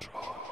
Draw.